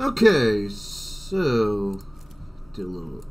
Okay, so do a little.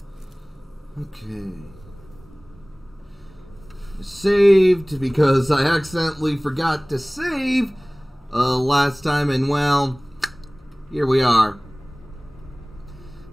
Okay. Saved because I accidentally forgot to save uh, last time, and well, here we are.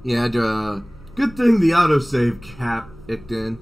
Yeah, uh, good thing the autosave cap kicked in.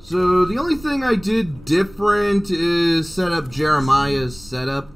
So the only thing I did different is set up Jeremiah's setup.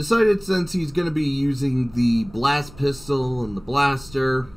Decided since he's going to be using the blast pistol and the blaster,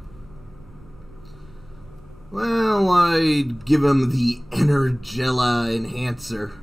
well, I'd give him the Energella enhancer.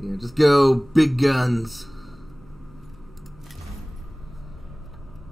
Yeah, just go big guns.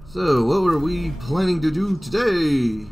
So, what were we planning to do today?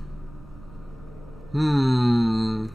Hmm.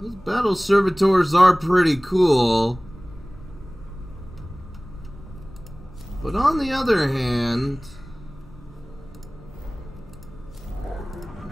Those battle servitors are pretty cool. But on the other hand...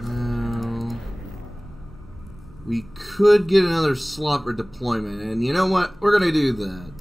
Uh, we could get another slot for deployment. And you know what? We're to do that.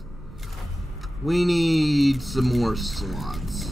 We need some more slots.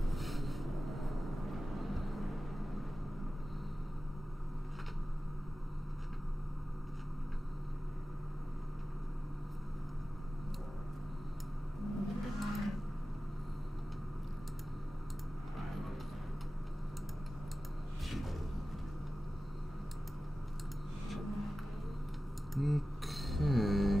Okay.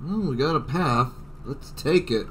Well, we got a path. Let's take it.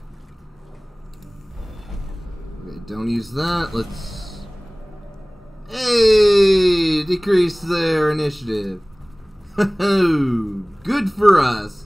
Okay, don't use that. Let's... Hey! Decrease their initiative. Good for us.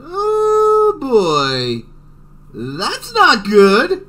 Oh boy. That's not good.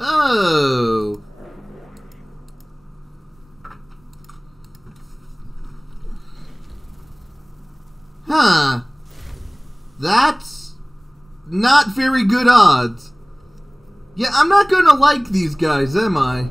Oh. Huh. That's not very good odds. Yeah, I'm not gonna like these guys, am I?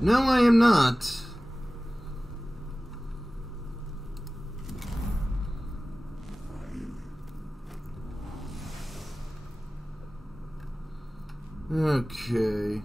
No, I am not. Okay.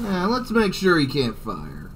Yeah, let's make sure he can't fire.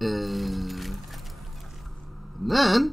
Uh, and then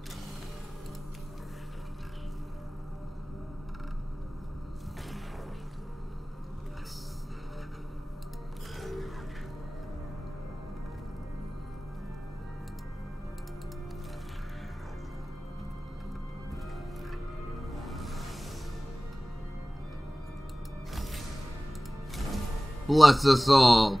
Bless us all.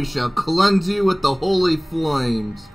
We shall cleanse you with the holy flames.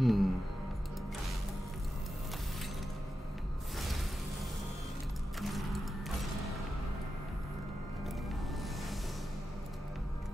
Hmm.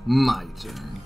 My turn.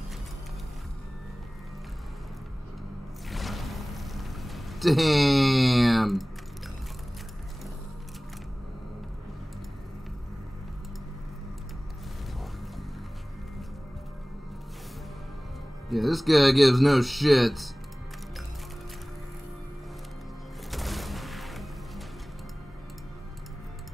Damn. Yeah, this guy gives no shits.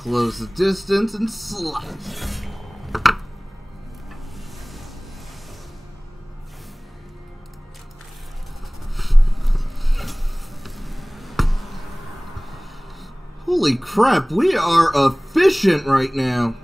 Close the distance and slice. Holy crap, we are efficient right now.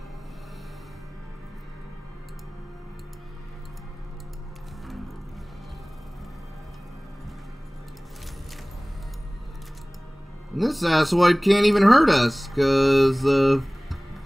And this asswipe can't even hurt us, because of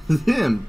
him.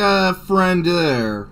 Got a friend there.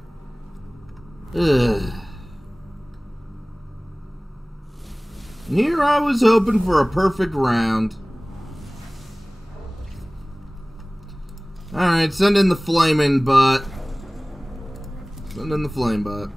Ugh. And here I was hoping for a perfect round. Alright, send in the flaming butt. Send in the flame butt.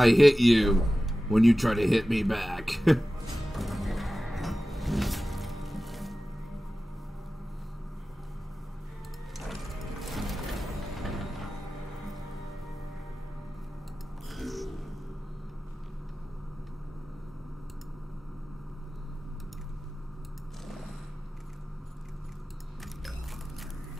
I hit you when you try to hit me back.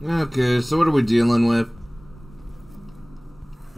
Okay, so what are we dealing with?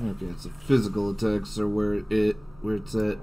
Okay, it's a physical attacks or where it where it's at.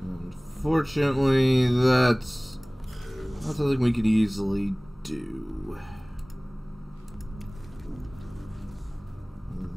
Unfortunately, that's not something we could easily do.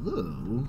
Hello.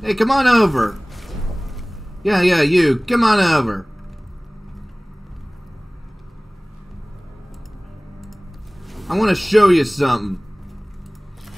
Hey, come on over. Yeah, yeah, you. Come on over. I want to show you something.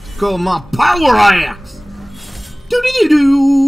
It's called my power axe. Doo doo doo doo.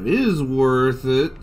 What is worth it?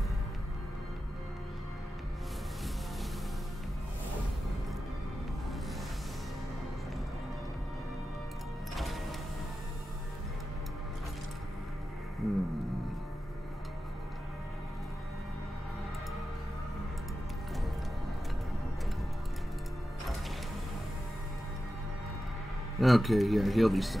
Okay, yeah, he'll be safe.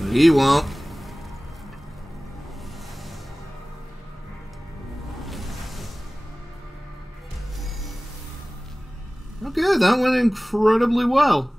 But he won't. Okay, that went incredibly well.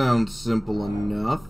Sounds simple enough.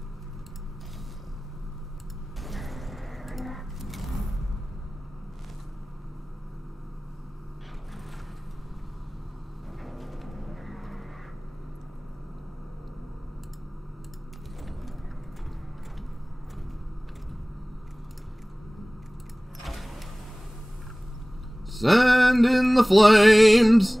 Send in the flames!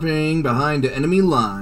Dropping behind enemy lines.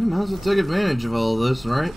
You might as well take advantage of all this, right?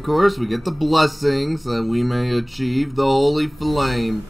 Of course, we get the blessings that we may achieve the holy flame.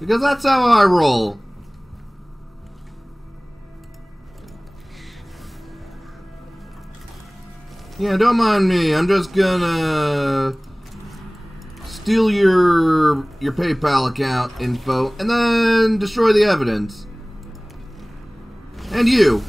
Because that's how I roll. Yeah, don't mind me. I'm just gonna steal your your PayPal account info and then destroy the evidence. And you.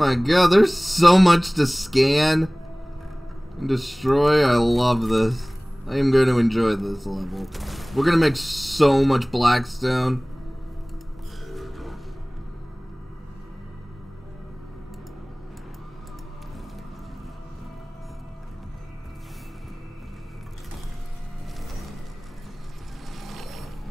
My god, there's so much to scan and destroy. I love this. I am going to enjoy this level. We're going to make so much Blackstone.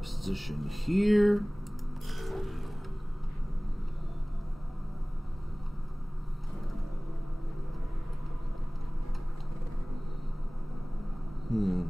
Position here. Hmm.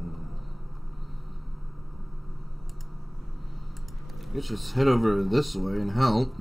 Let's just head over this way and help.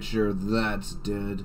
Make sure that's dead.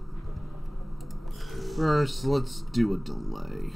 First, let's do a delay.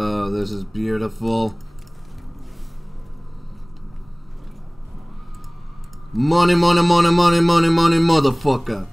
Oh, this is beautiful. Money, money, money, money, money, money, motherfucker.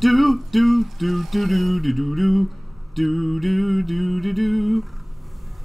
Do, do, do, do, do, do, do, do, do, do, do, do.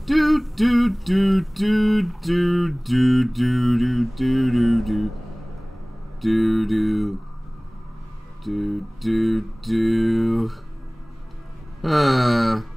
Do do do do do do do do do do do do do do do do. Ah.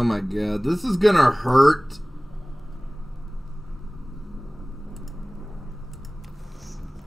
Oh my god, this is gonna hurt.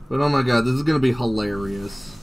But oh my god, this is gonna be hilarious.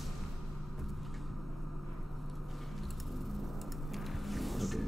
Okay.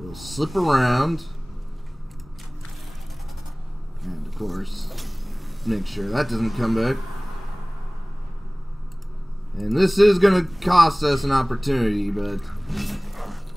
We'll slip around. And of course, make sure that doesn't come back. And this is gonna cost us an opportunity, but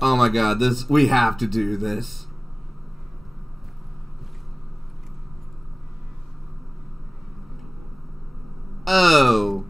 Oh my god, this we have to do this. Oh.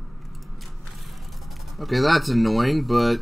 Okay, that's annoying, but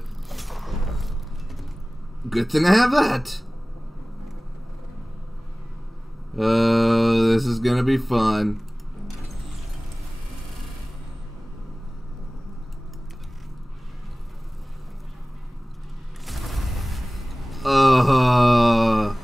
good thing I have that. Uh, this is gonna be fun. Uh,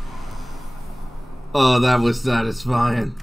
oh, that was satisfying.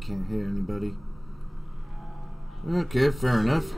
can't hit anybody. Okay, fair enough.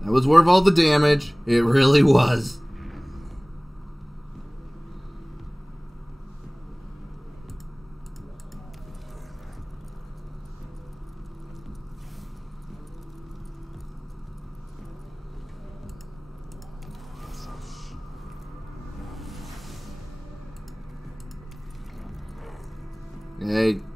That was worth all the damage. It really was.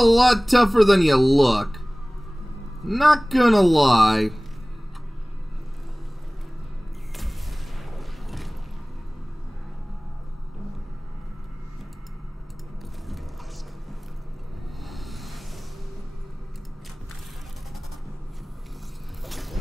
A lot tougher than you look. Not gonna lie.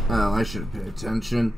Oh, I should have paid attention.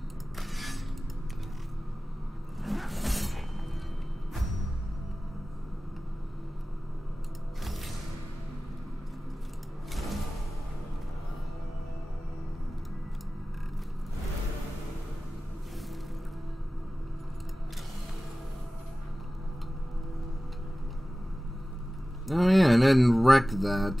I didn't wreck that.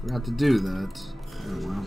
Forgot to do that. Oh well.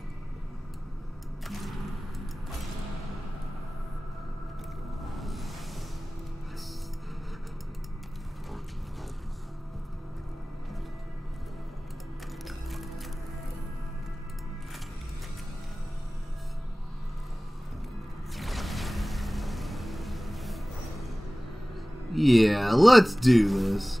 Let's do this.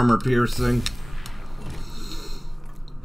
Armor piercing.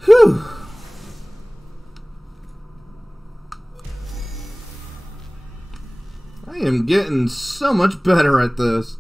Whew. I am getting so much better at this.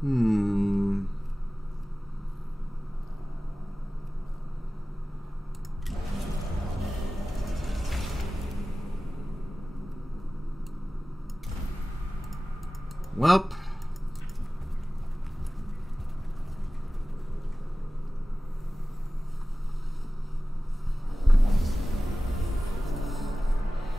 Hmm. Welp.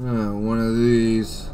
Oh, one of these.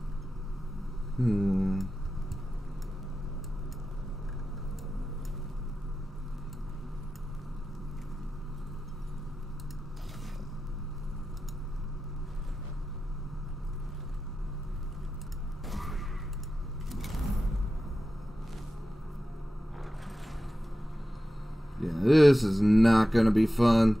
Yeah, this is not gonna be fun.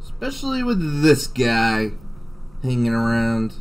Especially with this guy hanging around.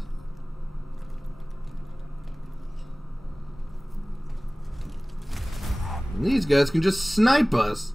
And these guys can just snipe us.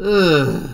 Ugh.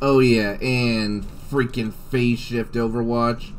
Oh yeah, and freaking phase shift Overwatch.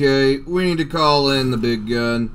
Okay, we need to call in the big gun.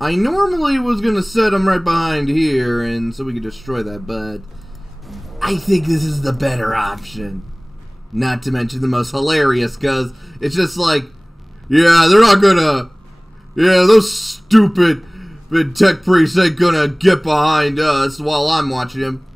I normally was going to set him right behind here and so we could destroy that, but I think this is the better option. Not to mention the most hilarious, because it's just like, yeah, they're not gonna, yeah, those stupid tech priests ain't gonna get behind us while I'm watching him.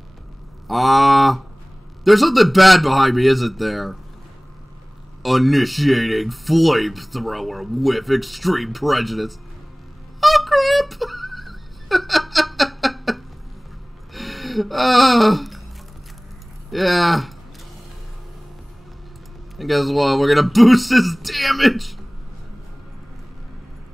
Ah, uh, there's something bad behind me, isn't there? Initiating flamethrower with extreme prejudice. Oh crap! uh, yeah. And guess what? We're gonna boost his damage.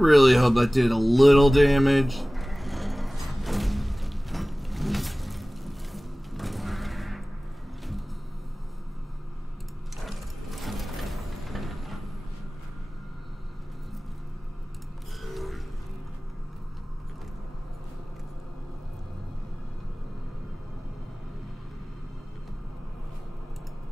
Really hope that did a little damage.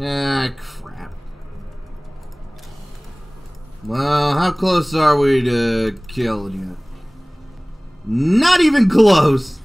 Ah, crap. Well, how close are we to killing you? Not even close!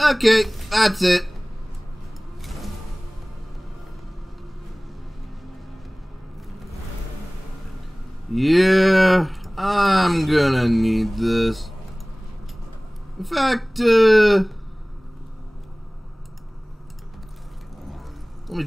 Okay, that's it.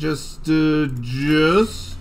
Just, uh, just...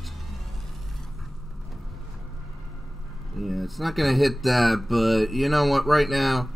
Yeah, it's not gonna hit that, but you know what, right now,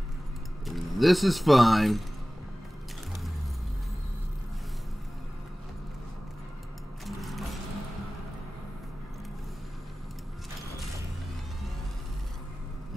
this is fine.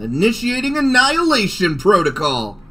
Initiating Annihilation Protocol.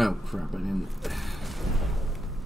Oh, crap, I didn't...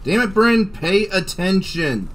Damn it, Bryn, pay attention!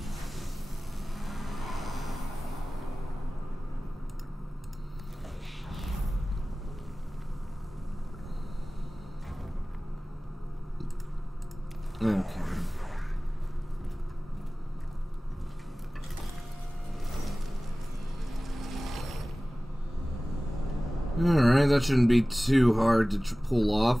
shouldn't be too hard to pull off.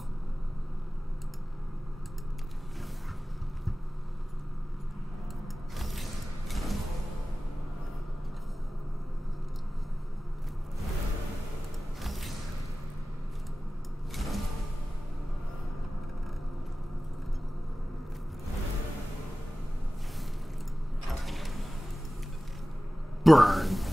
Burn.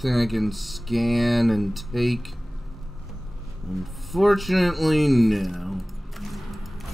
Anything I can scan and take? Unfortunately, no.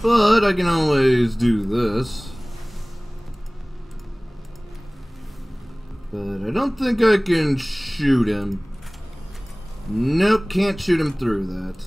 But I can always do this. But I don't think I can shoot him. Nope, can't shoot him through that.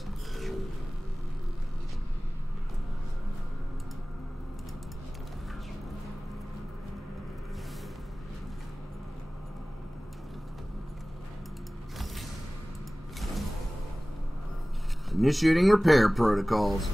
Initiating repair protocols.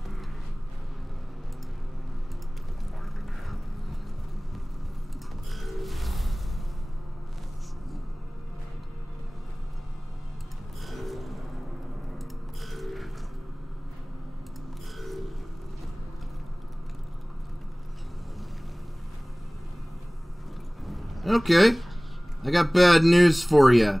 Got bad news for you.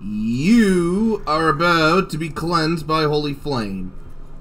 You are about to be cleansed by Holy Flame.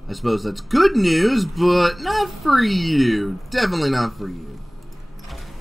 I suppose that's good news, but not for you. Definitely not for you.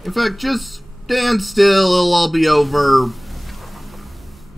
In fact, just stand still. It'll all be over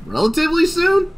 relatively soon.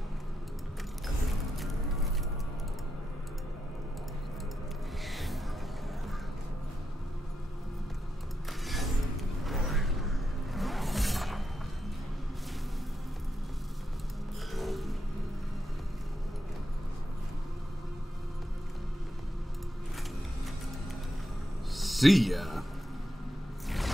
See ya.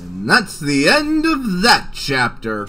And that's the end of that chapter.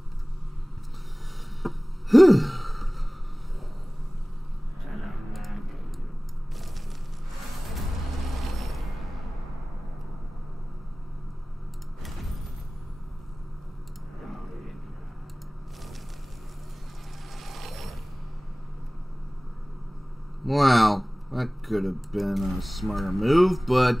Smarter move, but...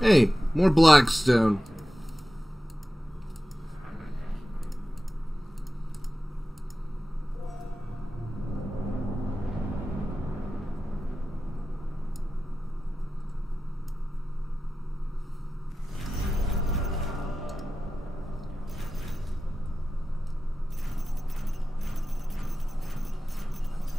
Hey, more Blackstone.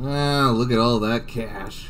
Wow, look at all that cash.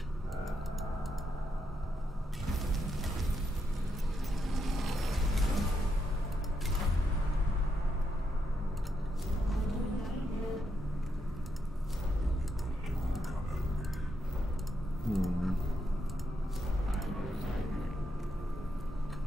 Hmm.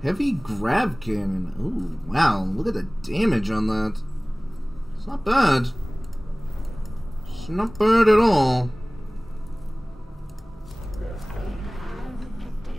Heavy grav cannon. Oh, wow. Look at the damage on that. It's not bad. Not bad at all.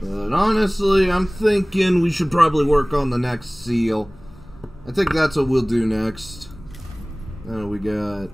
But honestly, I'm thinking we should probably work on the next seal. I think that's what we'll do next. Oh, we got...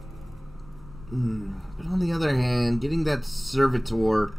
Hmm, but on the other hand, getting that servitor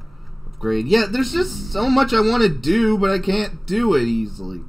upgrade... Yeah, there's just so much I want to do, but I can't do it easily.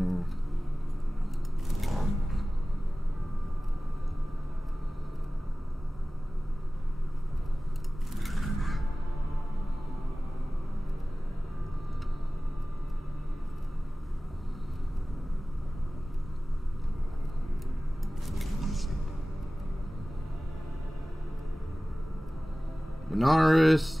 Minaris.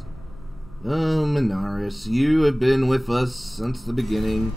Oh, uh, Minaris, you have been with us since the beginning.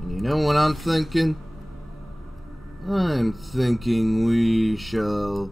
And you know what I'm thinking? I'm thinking we shall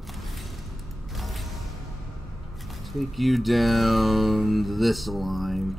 Take you down this line.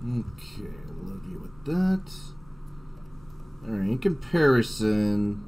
Okay, load you with that. Alright, in comparison,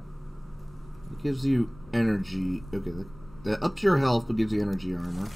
it gives you energy. Okay, that, that ups your health but gives you energy armor.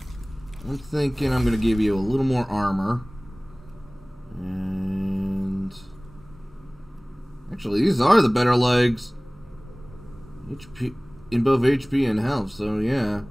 I'm thinking I'm going to give you a little more armor. And... Actually, these are the better legs. HP in both HP and health, so yeah.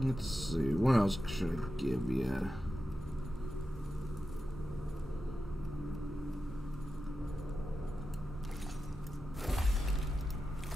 Let's see, what else should I give you?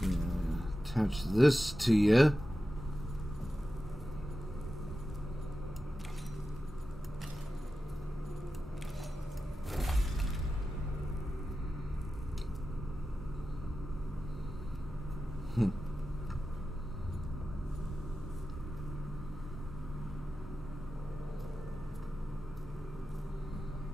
Yeah, attach this to you. Hmm.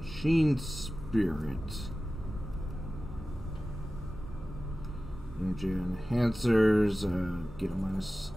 Machine Spirit. Energy enhancers, uh, get a minus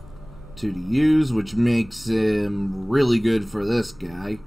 two to use, which makes him really good for this guy.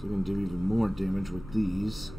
So we can do even more damage with these.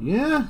Yeah.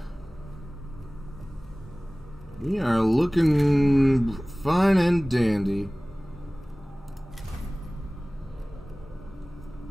We are looking fine and dandy.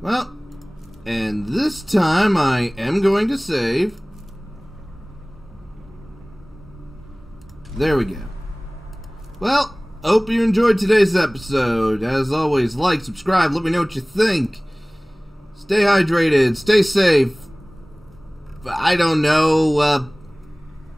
Well, and this time I am going to save. There we go. Well, hope you enjoyed today's episode. As always, like, subscribe, let me know what you think. Stay hydrated, stay safe. I don't know, uh,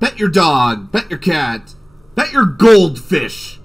Pet your dog, bet your cat, bet your goldfish,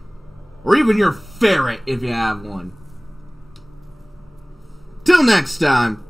or even your ferret if you have one. Till next time.